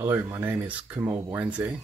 Hello, my name is Kumo Bwenze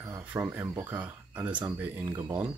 uh, from Mboka A Nziambe in Gabon,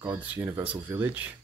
God's Universal Village.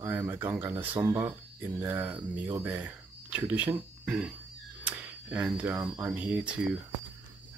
I am a Ganga Nasomba in the Miobe tradition and um, I'm here to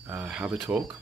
uh, have a talk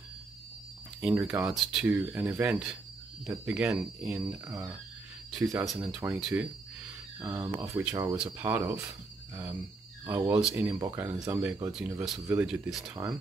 in regards to an event that began in uh, 2022 um, of which I was a part of. Um, I was in Mboka A Nziambe, God's Universal Village at this time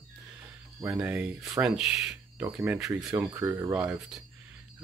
when a French documentary film crew arrived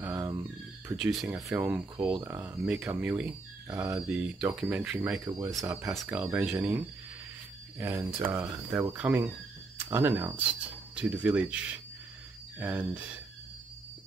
um, producing a film called uh, Miwi. Uh, the documentary maker was uh, Pascal Bejeannin, and uh, they were coming unannounced to the village and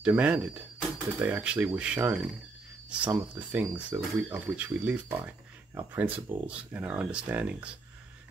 demanded that they actually were shown some of the things that we, of which we live by, our principles and our understandings.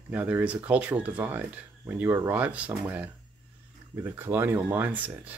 Now, there is a cultural divide. When you arrive somewhere with a colonial mindset,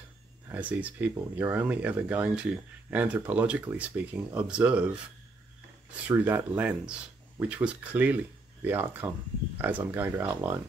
as these people, you're only ever going to, anthropologically speaking, observe through that lens, which was clearly the outcome, as I'm going to outline.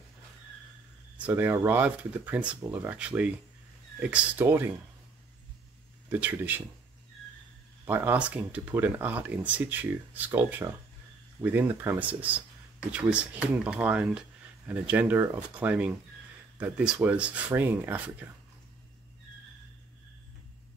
So they arrived with the principle of actually extorting the tradition by asking to put an art in situ sculpture within the premises, which was hidden behind an agenda of claiming that this was freeing Africa.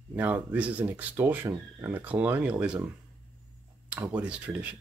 Now, this is an extortion and a colonialism of what is tradition.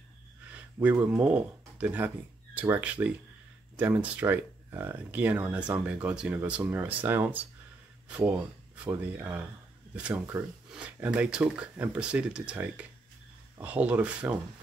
We were more than happy to actually demonstrate uh, Guyano Nazambe, God's Universal Mirror Seance, for, for the, uh, the film crew. And they took and proceeded to take a whole lot of film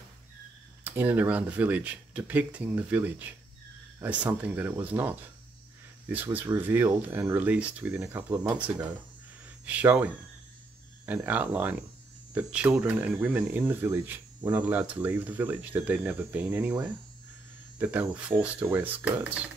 in and around the village, depicting the village as something that it was not. This was revealed and released within a couple of months ago, showing and outlining that children and women in the village were not allowed to leave the village, that they'd never been anywhere, that they were forced to wear skirts.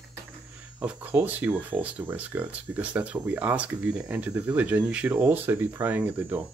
Of course, you were forced to wear skirts because that's what we ask of you to enter the village, and you should also be praying at the door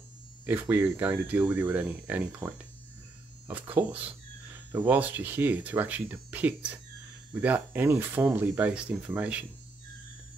if we are going to deal with you at any, any point. Of course. But whilst you're here to actually depict without any formally based information,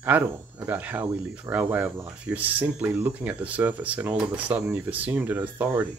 at all about how we live or our way of life. You're simply looking at the surface and all of a sudden you've assumed an authority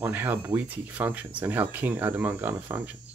on how Bwiti functions and how King Adamangana functions.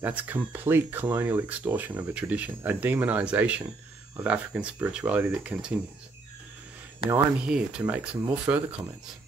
That's complete colonial extortion of a tradition, a demonization of African spirituality that continues. Now I'm here to make some more further comments.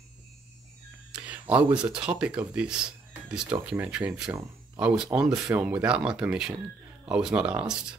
I was a topic of this, this documentary and film. I was on the film without my permission. I was not asked.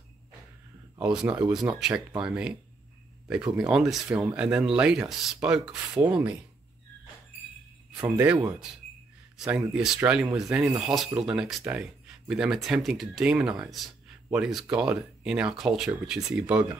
I was not, it was not checked by me. They put me on this film and then later spoke for me from their words, saying that the Australian was then in the hospital the next day with them attempting to demonize what is God in our culture, which is the Iboga.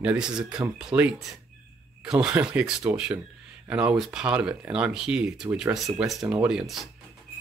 Now, this is a complete colonial extortion, and I was part of it, and I'm here to address the Western audience.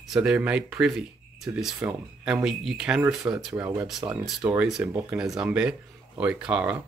So they're made privy to this film. And we you can refer to our website and stories in Mboka A Nziambe or Ikara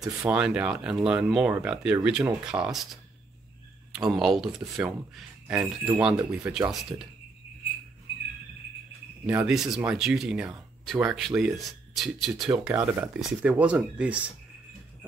to find out and learn more about the original cast or mold of the film and the one that we've adjusted. Now this is my duty now to actually is to, to talk out about this. If there wasn't this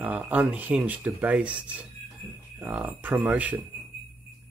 uh, unhinged, debased uh, promotion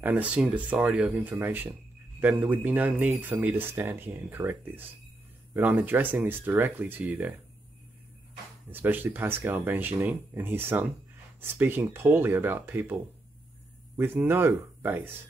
and assumed authority of information, then there would be no need for me to stand here and correct this. But I'm addressing this directly to you there, especially Pascal Bejeannin and his son, speaking poorly about people with no base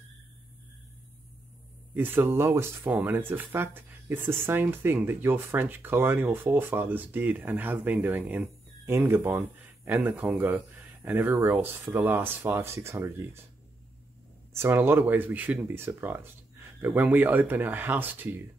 is the lowest form. And it's a fact, it's the same thing that your French colonial forefathers did and have been doing in, in Gabon and the Congo and everywhere else for the last five, six hundred years. So in a lot of ways, we shouldn't be surprised. But when we open our house to you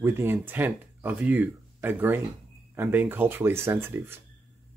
with the intent of you agreeing and being culturally sensitive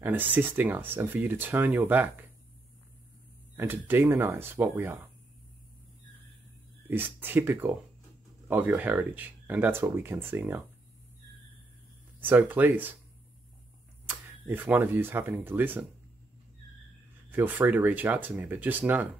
and assisting us and for you to turn your back and to demonize what we are is typical of your heritage. And that's what we can see now. So please, if one of you is happening to listen, feel free to reach out to me. But just know,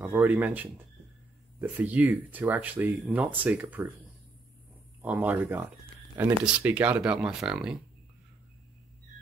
I've already mentioned, that for you to actually not seek approval on my regard and then to speak out about my family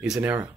is an error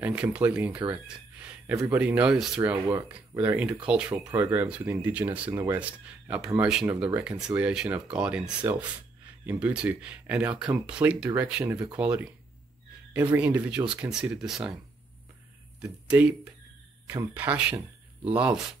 and completely incorrect. Everybody knows through our work, with our intercultural programs with Indigenous in the West, our promotion of the reconciliation of God in self, in Bwiti, and our complete direction of equality. Every individual is considered the same. The deep compassion, love,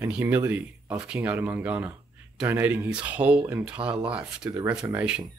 and humility of King Adamangana, donating his whole entire life to the reformation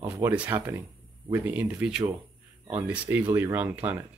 of what is happening with the individual on this evilly run planet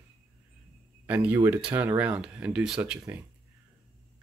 and you were to turn around and do such a thing,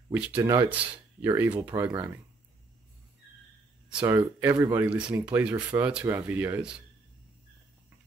which denotes your evil programming. So, everybody listening, please refer to our videos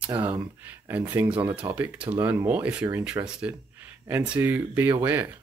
um, and things on the topic to learn more if you're interested and to be aware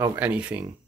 of anything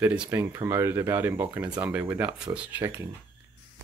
that is being promoted about Mboka Nziambe without first checking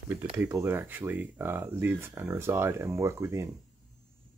with the people that actually uh, live and reside and work within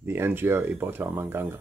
the NGO Ibota Manganga.